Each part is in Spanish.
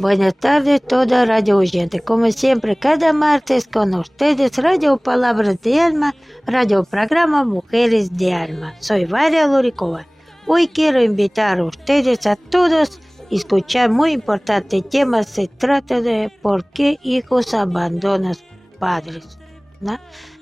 Buenas tardes, toda radio oyente. Como siempre, cada martes con ustedes, Radio Palabras de Alma, radio programa Mujeres de Alma. Soy Varia Luricova. Hoy quiero invitar a ustedes a todos a escuchar muy importante tema. Se trata de por qué hijos abandonan padres.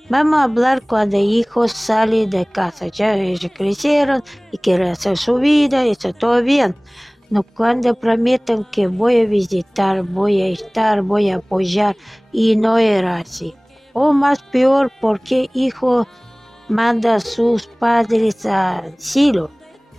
Vamos a hablar cuando hijos salen de casa. Ya ellos crecieron y quieren hacer su vida, eso todo bien no cuando prometen que voy a visitar, voy a estar, voy a apoyar y no era así. O más peor, porque hijo manda a sus padres al cielo.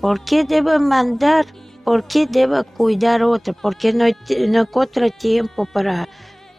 ¿Por qué debe mandar? ¿Por qué debe cuidar a otro? Porque no, no encuentra tiempo para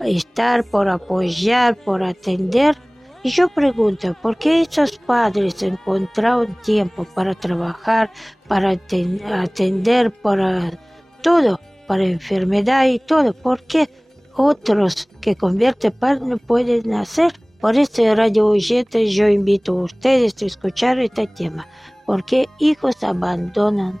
estar, por apoyar, por atender. Y yo pregunto, ¿por qué esos padres encontraron tiempo para trabajar, para atender, para todo, para enfermedad y todo? ¿Por qué otros que convierten padres no pueden hacer? Por eso, Radio Oyente, yo invito a ustedes a escuchar este tema. ¿Por qué hijos abandonan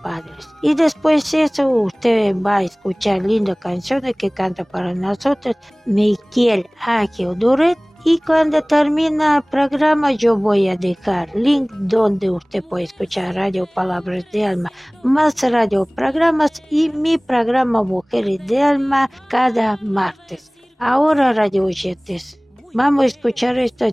padres? Y después de eso, usted va a escuchar lindas canciones que canta para nosotros Miquel Ángel Duret y cuando termina el programa yo voy a dejar link donde usted puede escuchar Radio Palabras de Alma, más radio programas y mi programa Mujeres de Alma cada martes. Ahora Radio Oyentes. Vamos a escuchar este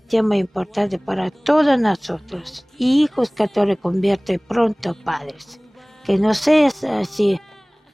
tema importante para todos nosotros. Hijos que te convierten pronto padres. Que no seas así,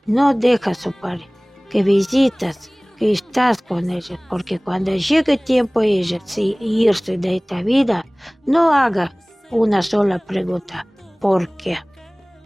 no dejas su padre, que visitas, que estás con ellos, porque cuando llegue tiempo ellos de irse de esta vida, no haga una sola pregunta, ¿por qué?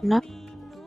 ¿No?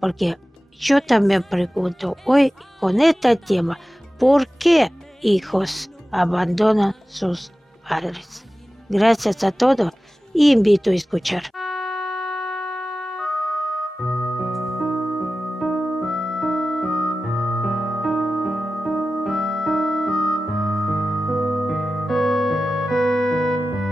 Porque yo también pregunto hoy con este tema, ¿por qué hijos abandonan sus padres? Gracias a todos y invito a escuchar.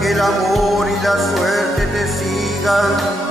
que el amor y la suerte te sigan.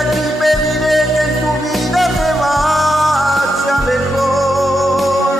Aquí pediré que en tu vida se vaya mejor.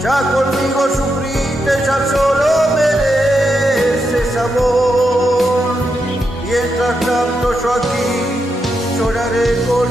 Ya conmigo sufriste, ya solo mereces amor. Mientras tanto yo aquí lloraré por.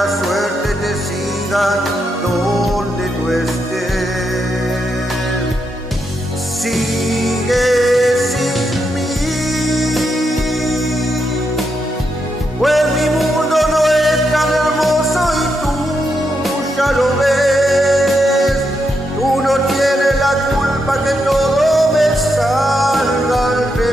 La suerte te sigan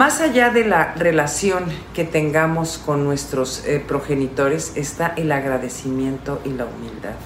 Más allá de la relación que tengamos con nuestros eh, progenitores está el agradecimiento y la humildad.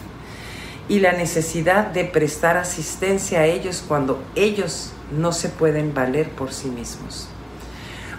Y la necesidad de prestar asistencia a ellos cuando ellos no se pueden valer por sí mismos.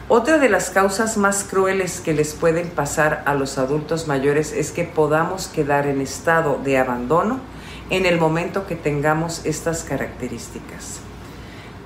Otra de las causas más crueles que les pueden pasar a los adultos mayores es que podamos quedar en estado de abandono en el momento que tengamos estas características.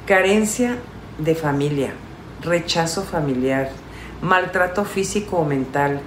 Carencia de familia, rechazo familiar, maltrato físico o mental,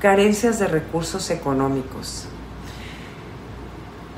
carencias de recursos económicos.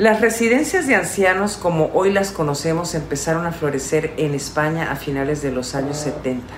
Las residencias de ancianos, como hoy las conocemos, empezaron a florecer en España a finales de los años 70.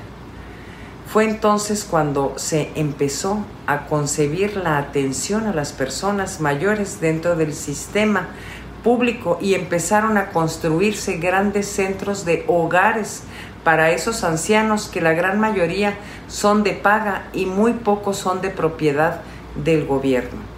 Fue entonces cuando se empezó a concebir la atención a las personas mayores dentro del sistema público y empezaron a construirse grandes centros de hogares para esos ancianos que la gran mayoría son de paga y muy pocos son de propiedad del gobierno.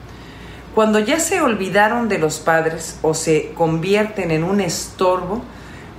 Cuando ya se olvidaron de los padres o se convierten en un estorbo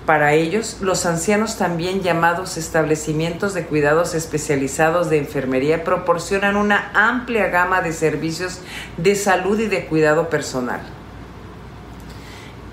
para ellos, los ancianos también llamados establecimientos de cuidados especializados de enfermería proporcionan una amplia gama de servicios de salud y de cuidado personal.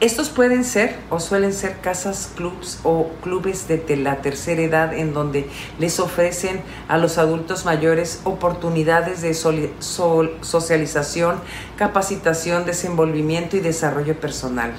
Estos pueden ser o suelen ser casas, clubs o clubes de la tercera edad en donde les ofrecen a los adultos mayores oportunidades de socialización, capacitación, desenvolvimiento y desarrollo personal.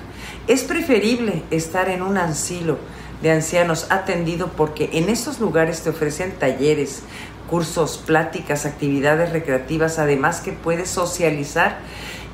Es preferible estar en un asilo de ancianos atendido porque en estos lugares te ofrecen talleres, cursos, pláticas, actividades recreativas, además que puedes socializar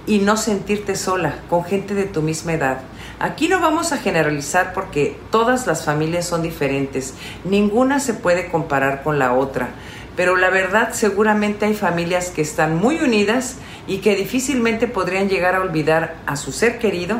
y no sentirte sola con gente de tu misma edad. Aquí no vamos a generalizar porque todas las familias son diferentes, ninguna se puede comparar con la otra, pero la verdad seguramente hay familias que están muy unidas y que difícilmente podrían llegar a olvidar a su ser querido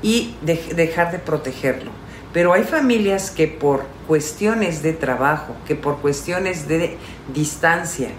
y de dejar de protegerlo. Pero hay familias que por cuestiones de trabajo, que por cuestiones de distancia,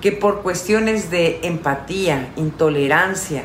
que por cuestiones de empatía, intolerancia,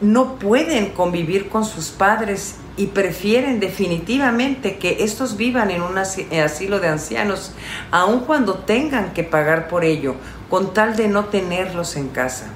no pueden convivir con sus padres y prefieren definitivamente que estos vivan en un asilo de ancianos, aun cuando tengan que pagar por ello, con tal de no tenerlos en casa.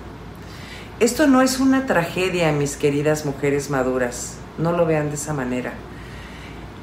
Esto no es una tragedia, mis queridas mujeres maduras, no lo vean de esa manera.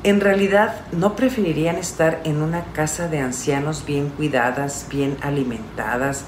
En realidad, ¿no preferirían estar en una casa de ancianos bien cuidadas, bien alimentadas,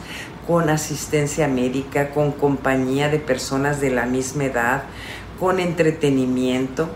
con asistencia médica, con compañía de personas de la misma edad, con entretenimiento.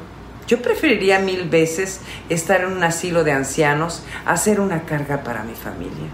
Yo preferiría mil veces estar en un asilo de ancianos a ser una carga para mi familia.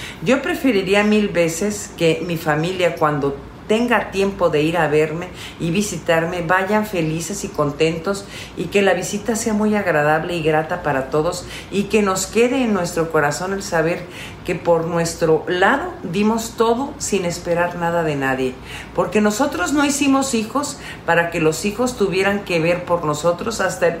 Yo preferiría mil veces que mi familia cuando tenga tiempo de ir a verme y visitarme, vayan felices y contentos y que la visita sea muy agradable y grata para todos y que nos quede en nuestro corazón el saber que por nuestro lado dimos todo sin esperar nada de nadie, porque nosotros no hicimos hijos para que los hijos tuvieran que ver por nosotros hasta el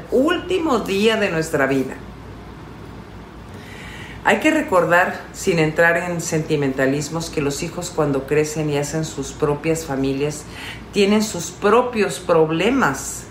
último día de nuestra vida. Hay que recordar, sin entrar en sentimentalismos, que los hijos cuando crecen y hacen sus propias familias, tienen sus propios problemas,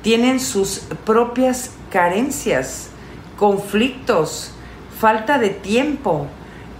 tienen sus propias carencias, conflictos, falta de tiempo,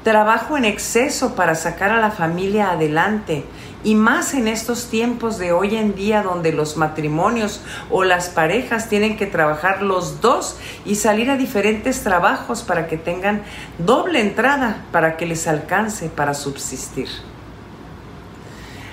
trabajo en exceso para sacar a la familia adelante. Y más en estos tiempos de hoy en día donde los matrimonios o las parejas tienen que trabajar los dos y salir a diferentes trabajos para que tengan doble entrada para que les alcance para subsistir.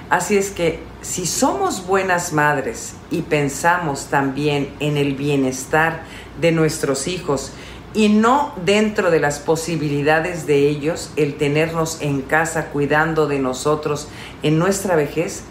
Así es que si somos buenas madres y pensamos también en el bienestar de nuestros hijos y no dentro de las posibilidades de ellos el tenernos en casa cuidando de nosotros en nuestra vejez,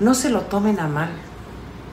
no se lo tomen a mal,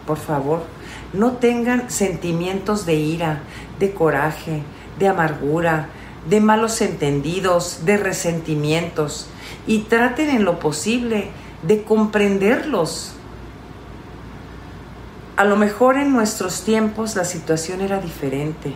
por favor. No tengan sentimientos de ira, de coraje, de amargura, de malos entendidos, de resentimientos y traten en lo posible de comprenderlos. A lo mejor en nuestros tiempos la situación era diferente.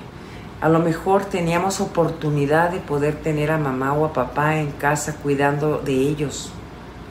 A lo mejor teníamos oportunidad de poder tener a mamá o a papá en casa cuidando de ellos.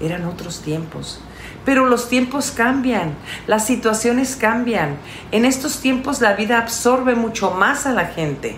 Eran otros tiempos. Pero los tiempos cambian, las situaciones cambian. En estos tiempos la vida absorbe mucho más a la gente.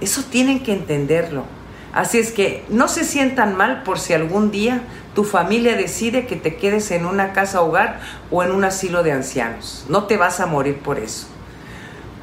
Eso tienen que entenderlo. Así es que no se sientan mal por si algún día tu familia decide que te quedes en una casa hogar o en un asilo de ancianos. No te vas a morir por eso.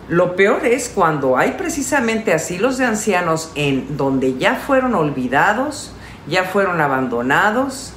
Lo peor es cuando hay precisamente asilos de ancianos en donde ya fueron olvidados, ya fueron abandonados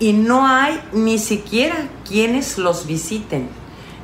y no hay ni siquiera quienes los visiten,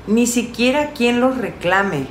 ni siquiera quien los reclame,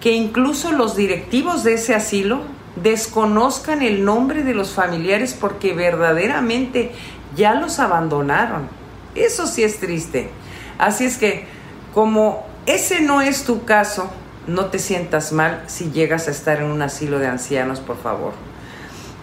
que incluso los directivos de ese asilo desconozcan el nombre de los familiares porque verdaderamente ya los abandonaron. Eso sí es triste. Así es que como ese no es tu caso, no te sientas mal si llegas a estar en un asilo de ancianos, por favor.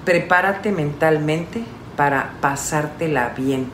Prepárate mentalmente para pasártela bien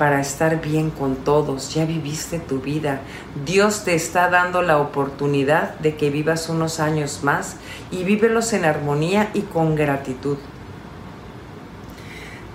para estar bien con todos. Ya viviste tu vida. Dios te está dando la oportunidad de que vivas unos años más y vívelos en armonía y con gratitud.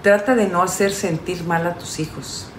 Trata de no hacer sentir mal a tus hijos.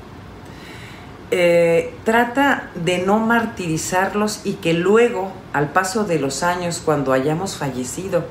Eh, trata de no martirizarlos y que luego, al paso de los años, cuando hayamos fallecido,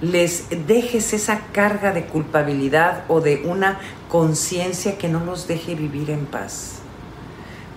les dejes esa carga de culpabilidad o de una conciencia que no los deje vivir en paz.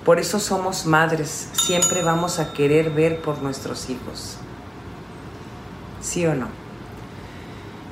Por eso somos madres, siempre vamos a querer ver por nuestros hijos. ¿Sí o no?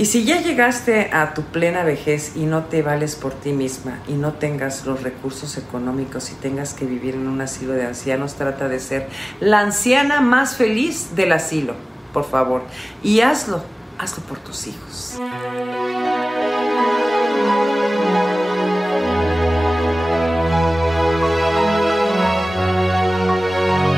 Y si ya llegaste a tu plena vejez y no te vales por ti misma y no tengas los recursos económicos y tengas que vivir en un asilo de ancianos, trata de ser la anciana más feliz del asilo, por favor. Y hazlo hazlo por tus hijos.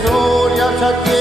Que esa historia ya tiene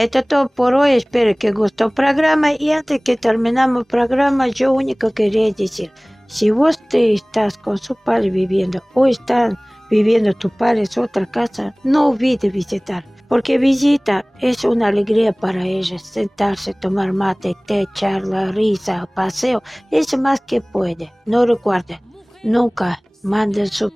Es todo por hoy. Espero que gustó programa. Y antes que terminamos programa, yo único quería decir, si vos te estás con su padre viviendo o están viviendo tu padre en otra casa, no olvides visitar. Porque visita es una alegría para ellos. Sentarse, tomar mate, té, charla, risa, paseo, es más que puede. No recuerden, nunca manden sus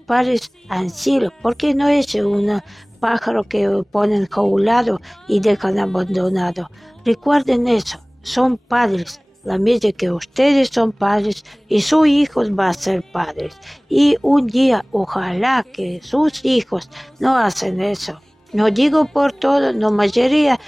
padres al cielo, porque no es una pájaro que ponen jaulado y dejan abandonado. Recuerden eso, son padres, la misma que ustedes son padres y sus hijos van a ser padres. Y un día, ojalá que sus hijos no hacen eso. No digo por todo, no mayoría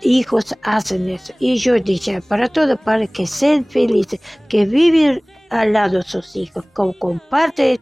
hijos hacen eso. Y yo dije, para todo, para que sean felices, que viven al lado de sus hijos, que comparten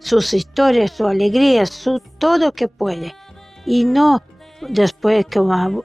sus historias, su alegría, su todo que puede y no después que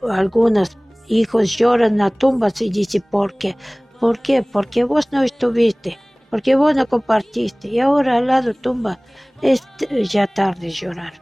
algunos hijos lloran en la tumba y dicen, ¿por qué? ¿Por qué? Porque vos no estuviste, porque vos no compartiste y ahora al lado tumba es ya tarde llorar.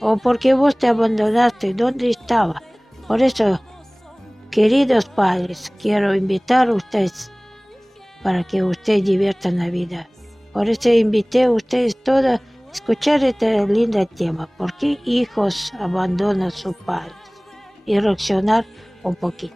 O porque vos te abandonaste, ¿dónde estaba? Por eso, queridos padres, quiero invitar a ustedes para que ustedes diviertan la vida. Por eso invité a ustedes todas escuchar este lindo tema, ¿por qué hijos abandonan a sus padres? Y reaccionar un poquito.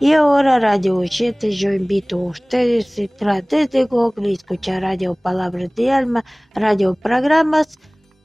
Y ahora, radio oyentes, yo invito a ustedes entrar desde Google y escuchar Radio Palabras de Alma, Radio Programas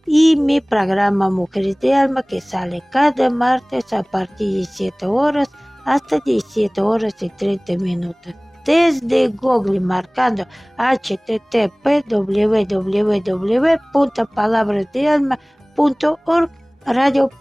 y mi programa Mujeres de Alma que sale cada martes a partir de 7 horas hasta 17 horas y 30 minutos desde Google marcando http www.palabrasdealma.org radio.html.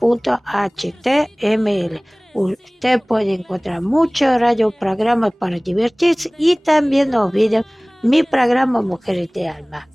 Usted puede encontrar muchos radioprogramas para divertirse y también no olviden mi programa Mujeres de Alma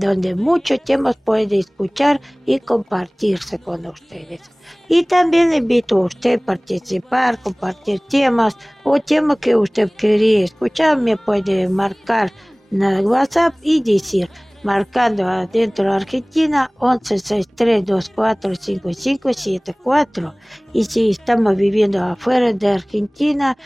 donde muchos temas puede escuchar y compartirse con ustedes. Y también invito a usted a participar, compartir temas o temas que usted quería escuchar, me puede marcar en el WhatsApp y decir, marcando adentro de Argentina 1163245574 y si estamos viviendo afuera de Argentina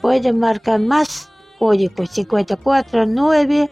puede marcar más código 549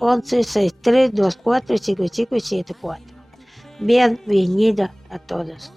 11 63 24 55 74. Bienvenida a todos.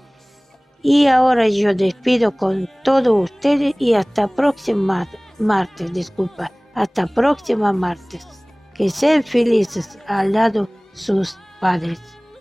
Y ahora yo despido con todos ustedes y hasta próxima martes, disculpa, hasta próxima martes. Que sean felices al lado sus padres.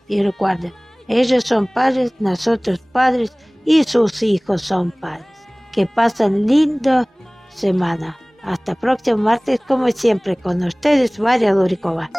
Y recuerden, ellos son padres, nosotros padres y sus hijos son padres. Que pasen linda semana. Hasta próximo martes, como siempre, con ustedes, Varia Lurikova.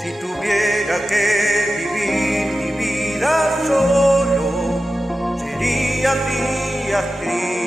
Si tuviera que vivir mi vida solo, serían días tristes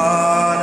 glória.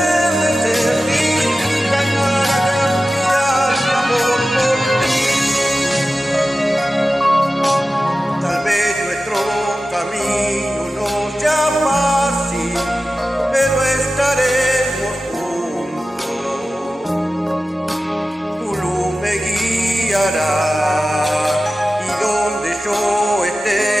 Yo esté